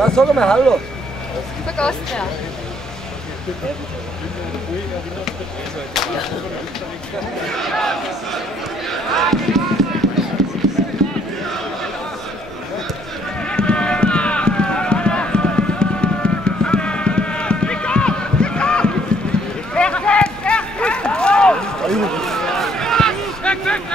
Ja, sag mal Hallo. Über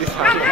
Guilherme!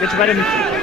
Jetzt weiter mit.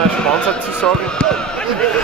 Einen Sponsor zu sagen,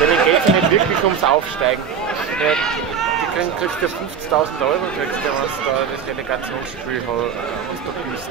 denen geht es nicht wirklich ums Aufsteigen. Ja, kriegen, kriegst du 50.000 Euro, kriegst du, du da das Delegationsspiel ha- was du bist.